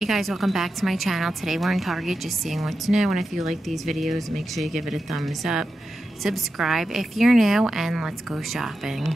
Hey guys, welcome back to my channel. Today we're in Target just seeing what's new and if you like these videos, make sure you give it a thumbs up. Subscribe if you're new and let's go shopping.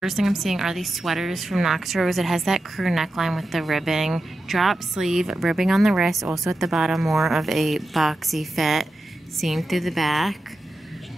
First thing I'm seeing are these sweaters from Knox Rose. It has that crew neckline with the ribbing, drop sleeve, ribbing on the wrist, also at the bottom more of a boxy fit, seam through the back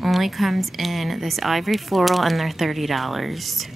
only comes in this ivory floral and they're $30.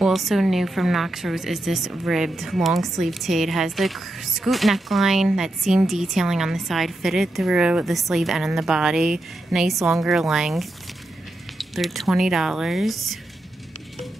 Also new from Knox Rose is this ribbed long sleeve tee. It has the scoop neckline, that seam detailing on the side fitted through the sleeve and in the body. Nice longer length. They're $20.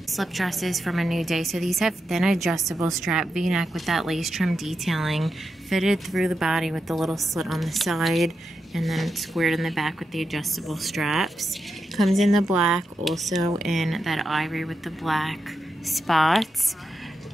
Slip dresses from A New Day. So these have thin adjustable strap v-neck with that lace trim detailing fitted through the body with the little slit on the side and then squared in the back with the adjustable straps. Comes in the black, also in that ivory with the black spots,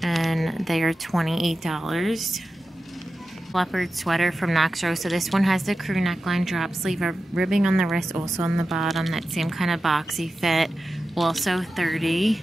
and they are $28. Leopard sweater from Knox Rose. So this one has the crew neckline drop sleeve, ribbing on the wrist, also on the bottom, that same kind of boxy fit, also 30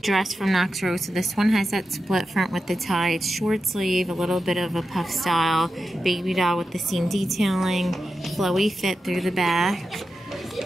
dress from Knox Rose. So this one has that split front with the tie. It's short sleeve, a little bit of a puff style, baby doll with the seam detailing, flowy fit through the back.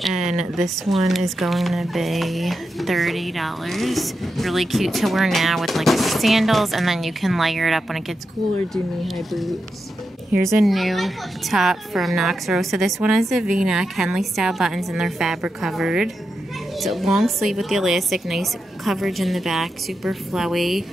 And this one is going to be $30. Really cute to wear now with like sandals and then you can layer it up when it gets cooler, do knee-high boots. Here's a new top from Knox Rose. So this one has a v-neck, Henley style buttons and they're fabric covered. It's a long sleeve with the elastic, nice coverage in the back, super flowy.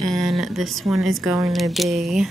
And this one is going to be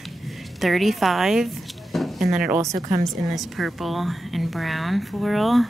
35 and then it also comes in this purple and brown floral.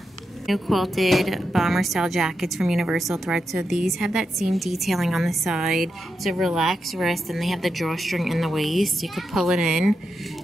New quilted bomber style jackets from Universal Thread. So these have that seam detailing on the side. It's a relaxed wrist and they have the drawstring in the waist. You could pull it in.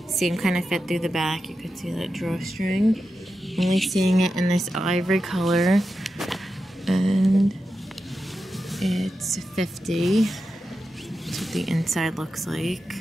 Same kind of fit through the back. You could see that drawstring. Only seeing it in this ivory color and it's 50 that's what the inside looks like.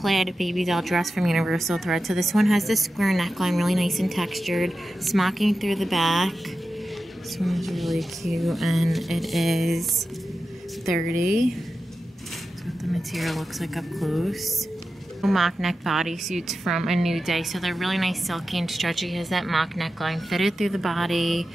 Plaid baby doll dress from universal thread. So this one has the square neckline really nice and textured smocking through the back. This one is really cute and it is 30 that's what the material looks like up close. Mock neck bodysuits from a new day. So they're really nice silky and stretchy. Has that mock neckline fitted through the body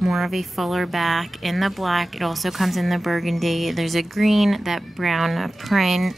more of a fuller back in the black. It also comes in the burgundy. There's a green, that brown print,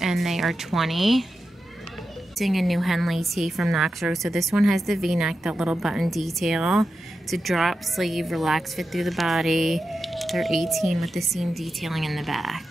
and they are 20. Seeing a new Henley tee from Knox. So this one has the v-neck, that little button detail. It's a drop sleeve, relaxed fit through the body. They're 18 with the seam detailing in the back.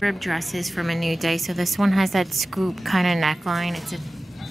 Rib dresses from a new day. So this one has that scoop kind of neckline. It's a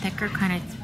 thicker kind of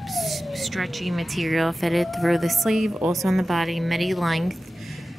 stretchy material fitted through the sleeve, also on the body, midi length.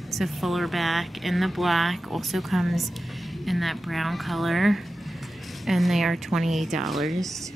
It's a fuller back in the black, also comes in that brown color, and they are $28.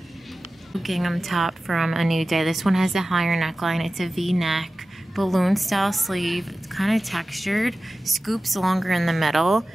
Gingham top from A New Day. This one has a higher neckline. It's a V-neck, balloon style sleeve. It's kind of textured, scoops longer in the middle,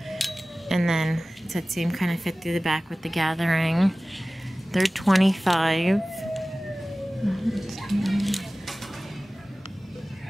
and then it's that same kind of fit through the back with the gathering. They're 25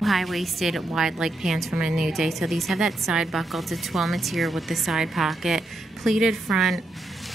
High-waisted wide leg pants from a new day. So these have that side buckle. A twill material with the side pocket. Pleated front.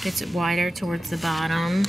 Gets wider towards the bottom.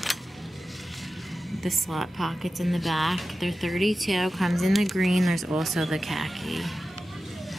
The slot pockets in the back. They're 32. Comes in the green. There's also the khaki.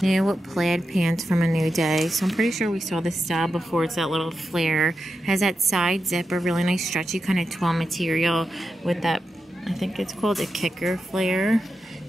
New plaid pants from a new day. So I'm pretty sure we saw this style before. It's that little flare. Has that side zipper. Really nice stretchy kind of twill material with that I think it's called a kicker flare.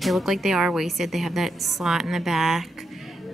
They look like they are waisted. They have that slot in the back.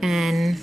And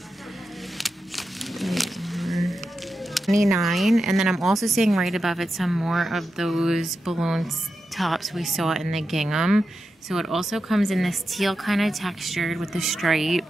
29 and then I'm also seeing right above it some more of those balloon tops we saw in the gingham so it also comes in this teal kind of textured with the stripe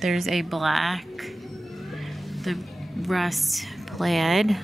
there's a black the rust plaid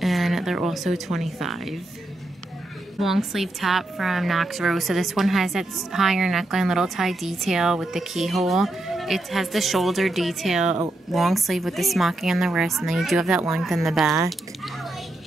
and they're also 25 long sleeve top from Knox Rose. So this one has that higher neckline, little tie detail with the keyhole. It has the shoulder detail, long sleeve with the smocking on the wrist, and then you do have that length in the back.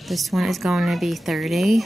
This one is going to be 30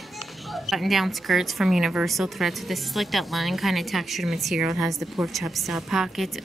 button down skirts from Universal Thread. So this is like that line kind of textured material. It has the pork chop style pockets,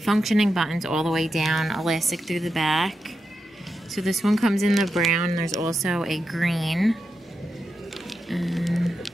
functioning buttons all the way down, elastic through the back. So this one comes in the brown. There's also a green. And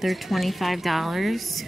they're $25.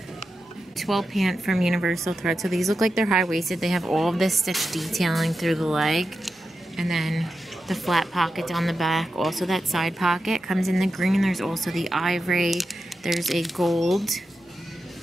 Twill pant from Universal Thread. So these look like they're high-waisted. They have all of this stitch detailing through the leg. And then the flat pocket on the back. Also that side pocket comes in the green. There's also the ivory. There's a gold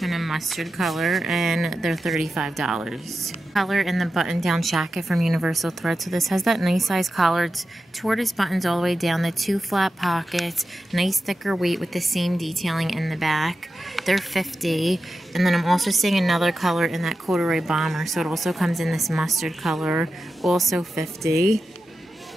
and a mustard color and they're $35. Color in the button down jacket from Universal Thread. So this has that nice size collar. Tortoise buttons all the way down. The two flat pockets. Nice thicker weight with the same detailing in the back. They're 50 And then I'm also seeing another color in that corduroy bomber. So it also comes in this mustard color. Also 50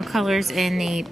Colors in the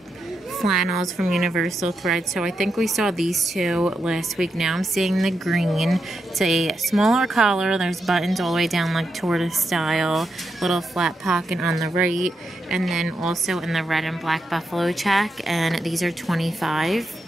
flannels from Universal Thread. So I think we saw these two last week. Now I'm seeing the green. It's a smaller collar. There's buttons all the way down like tortoise style. Little flat pocket on the right. And then also in the red and black buffalo check. And these are 25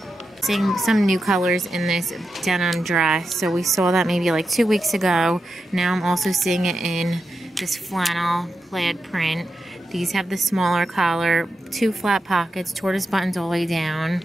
seeing some new colors in this denim dress. So we saw that maybe like two weeks ago. Now I'm also seeing it in this flannel plaid print. These have the smaller collar, two flat pockets, tortoise buttons all the way down.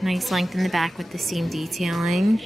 Nice length in the back with the seam detailing.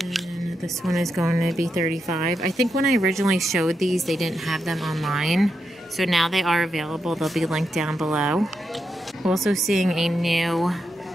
And this one is going to be 35. I think when I originally showed these, they didn't have them online. So now they are available. They'll be linked down below. Also seeing a new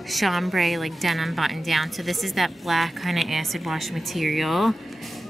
chambray like denim button down. So this is that black kind of acid wash material.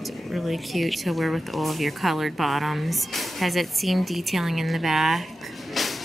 It's really cute to wear with all of your colored bottoms. Has that seam detailing in the back.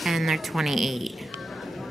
And they're 28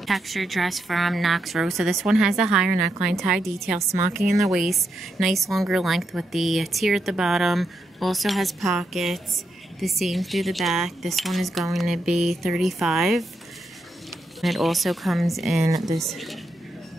texture dress from Knox Rose. So this one has a higher neckline, tie detail, smocking in the waist, nice longer length with the tier at the bottom. Also has pockets, the same through the back. This one is going to be 35. And it also comes in this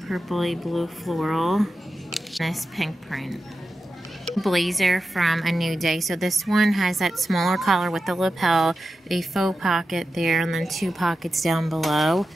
purpley blue floral, this pink print blazer from A New Day. So this one has that smaller collar with the lapel, a faux pocket there, and then two pockets down below.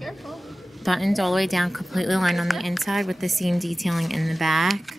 Careful. Buttons all the way down, completely lined on the inside with the seam detailing in the back.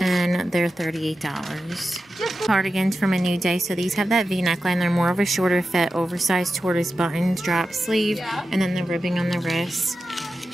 And they're $38. Cardigans from A New Day. So these have that V neckline. They're more of a shorter fit, oversized tortoise buttons, drop sleeve, and then the ribbing on the wrist.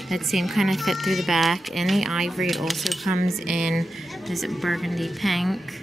That same kind of fit through the back. And the ivory, it also comes in is it burgundy pink?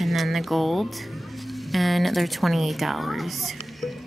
And then the gold. And they're $28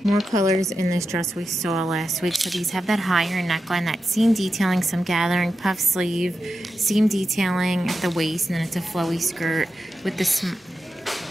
more colors in this dress we saw last week. So these have that higher neckline that seam detailing some gathering puff sleeve seam detailing at the waist and then it's a flowy skirt with this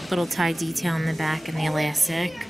little tie detail in the back and the elastic.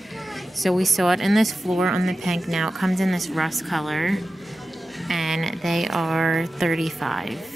So we saw it in this floor on the pink. Now it comes in this rust color. And they are 35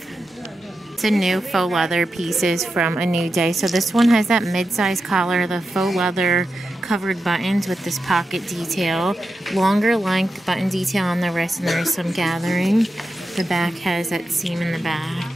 to new faux leather pieces from A New Day. So this one has that mid-size collar, the faux leather covered buttons with this pocket detail, longer length button detail on the wrist, and there's some gathering. The back has that seam in the back.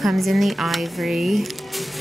Comes in the ivory.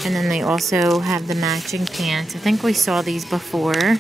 And then they also have the matching pants. I think we saw these before. And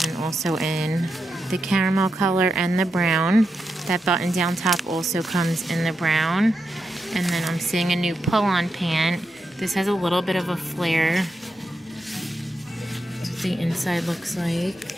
then also in the caramel color and the brown. That button down top also comes in the brown. And then I'm seeing a new pull-on pant. This has a little bit of a flare. That's what the inside looks like.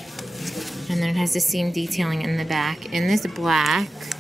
And then it has the seam detailing in the back. In this black, I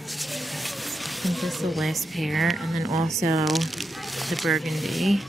think this is the last pair. And then also the burgundy.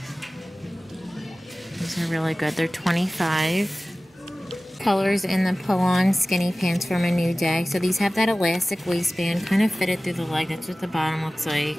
These are really good. They're 25 colors in the pull-on skinny pants from A New Day. So these have that elastic waistband, kind of fitted through the leg. That's what the bottom looks like.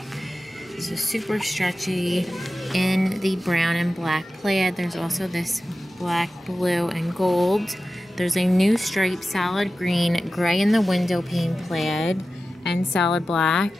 So super stretchy in the brown and black plaid. There's also this black, blue, and gold. There's a new stripe, solid green, gray in the window pane plaid, and solid black.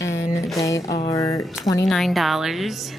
And they are $29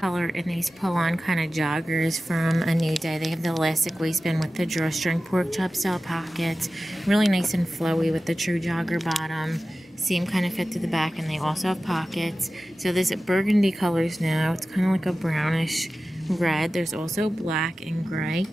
color in these pull-on kind of joggers from A New Day. They have the elastic waistband with the drawstring pork chop style pockets. Really nice and flowy with the true jogger bottom. Seam kind of fit to the back and they also have pockets. So there's burgundy colors now. It's kind of like a brownish red. There's also black and gray.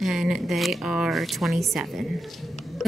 And they are 27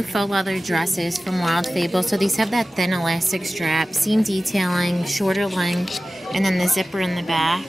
faux leather dresses from Wild Fable. So these have that thin elastic strap, seam detailing, shorter length, and then the zipper in the back.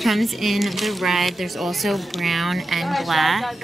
Comes in the red. There's also brown and black.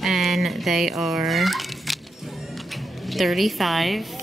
And they are 35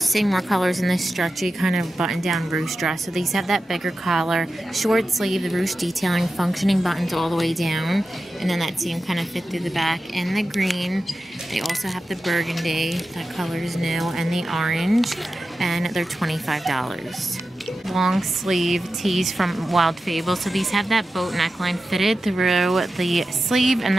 Seeing more colors in this stretchy kind of button down ruche dress. So these have that bigger collar, short sleeve, the ruche detailing, functioning buttons all the way down. And then that seam kind of fit through the back. And the green. They also have the burgundy. That color is new. And the orange. And they're $25 long sleeve tees from Wild Fable. So these have that boat neckline fitted through the sleeve and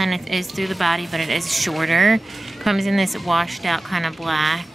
then it is through the body, but it is shorter. Comes in this washed out kind of black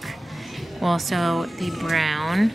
also the brown,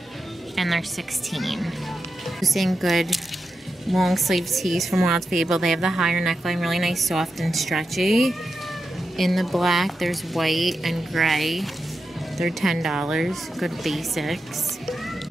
and they're 16. Using good long sleeve tees from Wild Fable. They have the higher neckline, really nice, soft and stretchy. In the black, there's white and gray. They're $10. Good basics.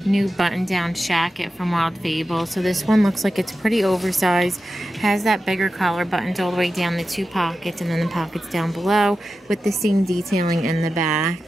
New button-down jacket from Wild Fable. So this one looks like it's pretty oversized. Has that bigger collar buttons all the way down the two pockets and then the pockets down below with the same detailing in the back.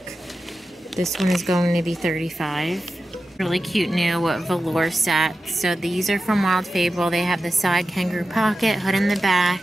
This one is going to be 35 Really cute new velour set. So these are from Wild Fable. They have the side kangaroo pocket, hood in the back,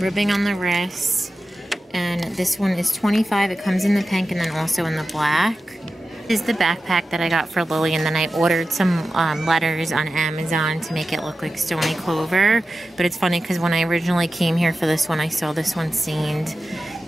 ribbing on the wrist. And this one is 25 It comes in the pink and then also in the black. This is the backpack that I got for Lily and then I ordered some um, letters on Amazon to make it look like Stoney Clover. But it's funny because when I originally came here for this one, I saw this one stained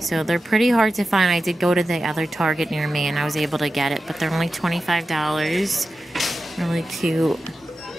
so they're pretty hard to find. I did go to the other Target near me and I was able to get it, but they're only $25. Really cute.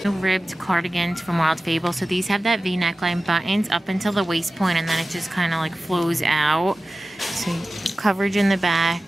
Ribbed cardigans from Wild Fable. So these have that V neckline buttons up until the waist point and then it just kind of like flows out. So coverage in the back.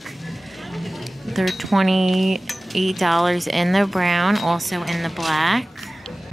They're $28 in the brown, also in the black.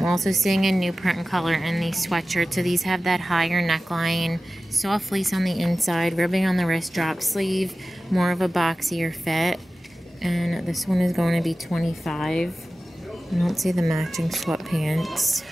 I'm also seeing a new print and color in these sweatshirts. So these have that higher neckline, soft fleece on the inside, ribbing on the wrist, drop sleeve, more of a boxier fit. And this one is going to be 25 I don't see the matching sweatpants.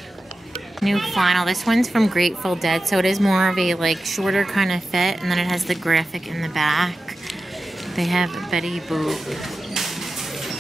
New flannel. This one's from Grateful Dead, so it is more of a like shorter kind of fit, and then it has the graphic in the back. They have Betty Boop,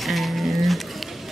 and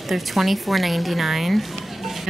they're $24.99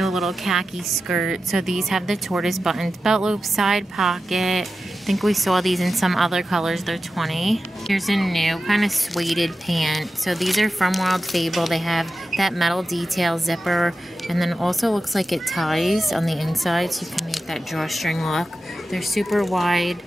a little khaki skirt. So these have the tortoise buttons, belt loop, side pocket. I think we saw these in some other colors. They're 20. Here's a new kind of suede pant. So these are from Wild Fable. They have that metal detail zipper and then also looks like it ties on the inside so you can make that drawstring look. They're super wide.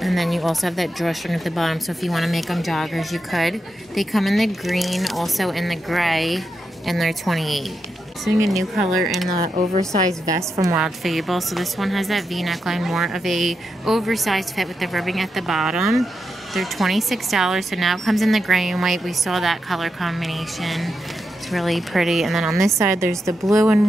And then you also have that drawstring at the bottom, so if you want to make them joggers, you could. They come in the green, also in the gray, and they're 28 Seeing a new color in the oversized vest from Wild Fable. So this one has that V neckline, more of a oversized fit with the ribbing at the bottom. They're $26, so now it comes in the gray and white. We saw that color combination. It's really pretty. And then on this side, there's the blue and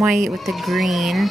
white with the green,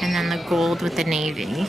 and then the gold with the navy.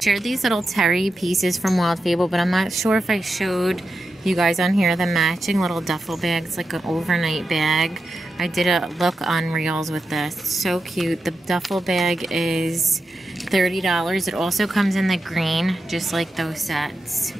Shared these little terry pieces from Wild Fable, but I'm not sure if I showed you guys on here the matching little duffel bag. It's like an overnight bag. I did a look on Reels with this. So cute. The duffel bag is $30. It also comes in the green, just like those sets.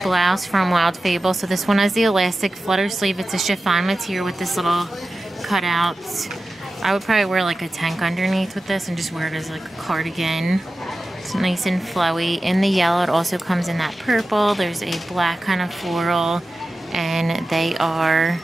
Blouse from Wild Fable. So this one has the elastic flutter sleeve. It's a chiffon material with this little cutouts. I would probably wear like a tank underneath with this and just wear it as like a cardigan. It's nice and flowy. In the yellow, it also comes in that purple. There's a black kind of floral, and they are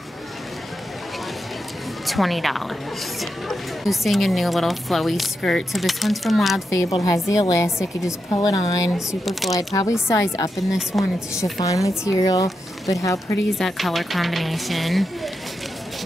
$20. Using a new little flowy skirt. So this one's from Wild Fable. It has the elastic. You just pull it on. Super flowy. I'd probably size up in this one. It's a chiffon material. But how pretty is that color combination?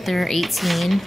They're 18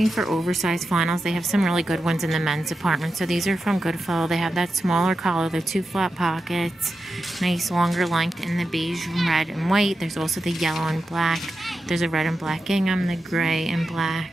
looking for oversized flannels, they have some really good ones in the men's department. So these are from Goodfellow. They have that smaller collar, They're two flat pockets, nice longer length in the beige, red, and white. There's also the yellow and black. There's a red and black gingham, the gray and black.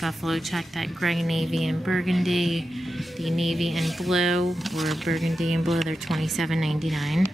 Buffalo check, that gray, navy, and burgundy. The navy and blue, or burgundy and blue, they're $27.99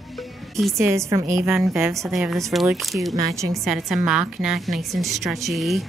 pieces from Ava and Viv. So they have this really cute matching set. It's a mock neck, nice and stretchy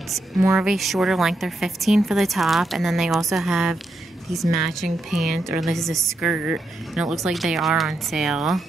It's more of a shorter length. They're 15 for the top, and then they also have these matching pants, or this is a skirt, and it looks like they are on sale.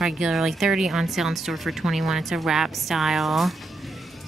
Regularly 30 on sale in store for 21. It's a wrap style,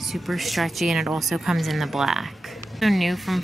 super stretchy, and it also comes in the black. So new from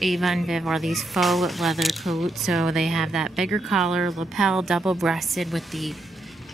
Ava and Viv are these faux leather coats. So they have that bigger collar, lapel, double breasted with the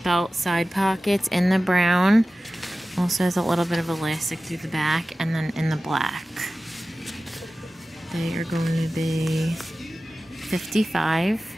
belt side pockets in the brown. Also has a little bit of elastic through the back and then in the black. They are going to be 55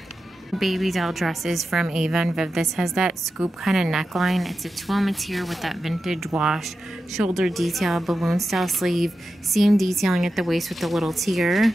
baby doll dresses from Ava and Viv. This has that scoop kind of neckline. It's a twill material with that vintage wash, shoulder detail, balloon style sleeve, seam detailing at the waist with the little tear.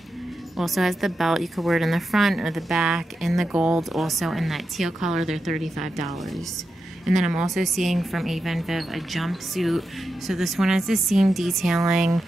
Also has the belt. You could wear it in the front or the back in the gold. Also in that teal color, they're $35. And then I'm also seeing from Ava and Viv a jumpsuit. So this one has the seam detailing,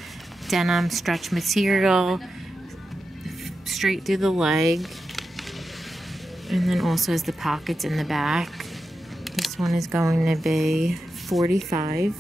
denim stretch material, straight through the leg. And then also has the pockets in the back. This one is going to be 45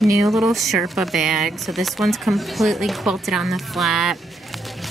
New little Sherpa bag. So this one's completely quilted on the flap.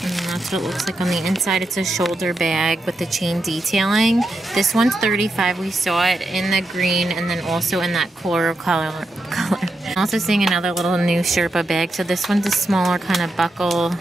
And that's what it looks like on the inside. It's a shoulder bag with the chain detailing. This one's 35 We saw it in the green and then also in that coral color. color. Also seeing another little new Sherpa bag. So this one's a smaller kind of buckle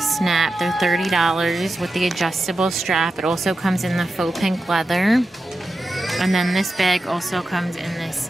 snap. They're $30 with the adjustable strap. It also comes in the faux pink leather. And then this bag also comes in this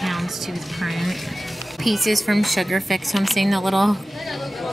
houndstooth print. Pieces from Sugar Fix. So I'm seeing the little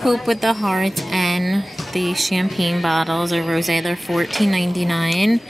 hoop with the heart and the champagne bottles or rosé. They're $14.99.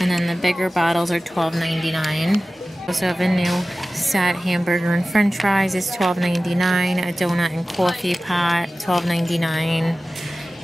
And then the bigger bottles are $12.99. Also have a new set hamburger and french fries is $12.99. A donut and coffee pot, $12.99.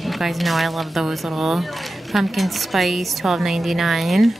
You guys know I love those little pumpkin spice, $12.99.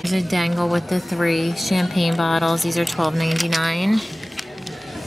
There's a dangle with the three champagne bottles. These are $12.99.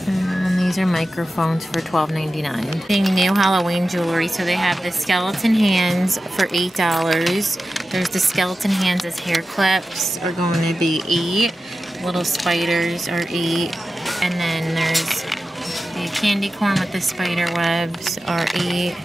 Um, and these are microphones for $12.99. Seeing new Halloween jewelry. So they have the skeleton hands for $8. There's the skeleton hands as hair clips are going to be 8 little spiders are eight. And then there's the candy corn with the spider webs are eight.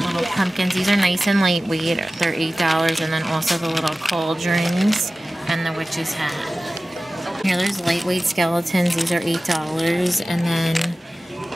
Little pumpkins. These are nice and lightweight. They're eight dollars. And then also the little cauldrons and the witch's hat. Here there's lightweight skeletons. These are eight dollars. And then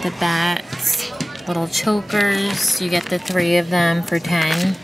the bats, little chokers. You get the three of them for ten.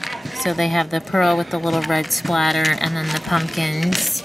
So they have the pearl with the little red splatter and then the pumpkins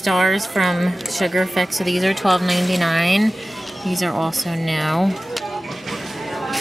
stars from Sugar Fix. So these are $12.99. These are also new.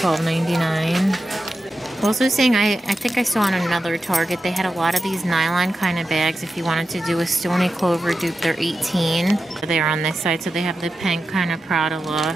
$12.99. Also saying, I, I think I saw on another Target, they had a lot of these nylon kind of bags. If you wanted to do a Stoney Clover dupe, they're 18 They're on this side, so they have the pink kind of Prada look.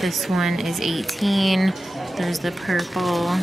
This one is 18 There's the purple.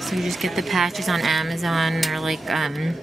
So you just get the patches on Amazon. or like um,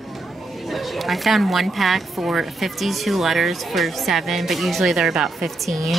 I found one pack for 52 letters for seven, but usually they're about 15.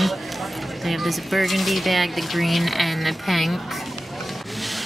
They have this burgundy bag, the green, and the pink.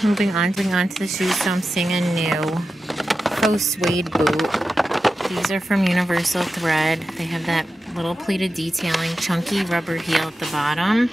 Moving on, moving on to the shoes, so I'm seeing a new faux suede boot. These are from Universal Thread. They have that little pleated detailing, chunky rubber heel at the bottom,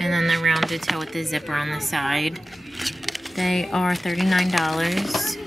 and then the rounded toe with the zipper on the side. They are $39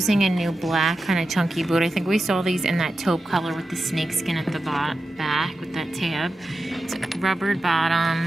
seeing a new black kind of chunky boot. I think we saw these in that taupe color with the snakeskin at the back with that tab. It's a rubbered bottom,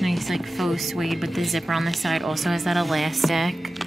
nice like faux suede with the zipper on the side. Also has that elastic.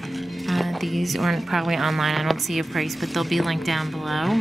Uh, these aren't probably online. I don't see a price, but they'll be linked down below.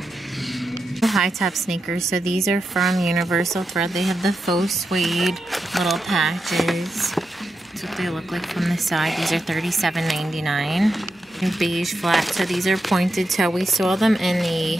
High top sneakers. So these are from Universal Thread. They have the faux suede little patches. That's what they look like from the side. These are $37.99 beige flat. So these are pointed toe. We saw them in the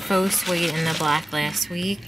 faux suede in the black last week.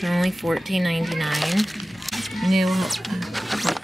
They're only $14.99. New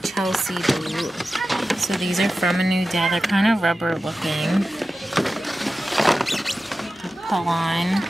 Chelsea boot. So these are from a new day. They're kind of rubber looking. Pull on.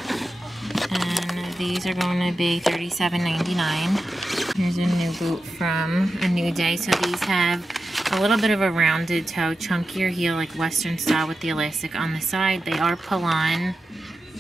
And these are going to be $37.99. Here's a new boot from a new day. So these have a little bit of a rounded toe, chunkier heel like western style with the elastic on the side. They are pull-on. I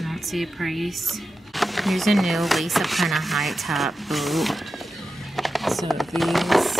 don't see a price. Here's a new lace-up kind of high top boot. So these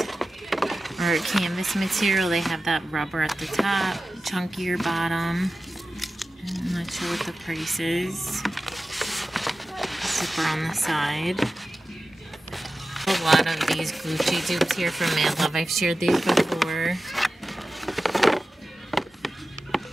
are canvas material. They have that rubber at the top, chunkier bottom. I'm not sure what the price is. Zipper on the side. A lot of these Gucci dupes here from Mad Love. I've shared these before.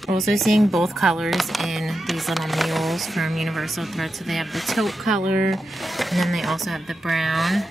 Also seeing both colors in these little mules from Universal Thread. So they have the taupe color and then they also have the brown.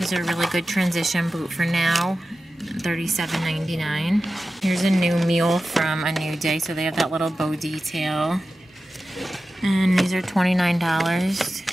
These are really good transition boot for now. $37.99. Here's a new mule from A New Day. So they have that little bow detail. And these are $29.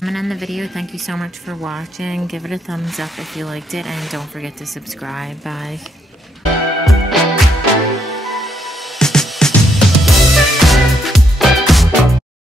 I'm gonna end the video. Thank you so much for watching. Give it a thumbs up if you liked it and don't forget to subscribe. Bye.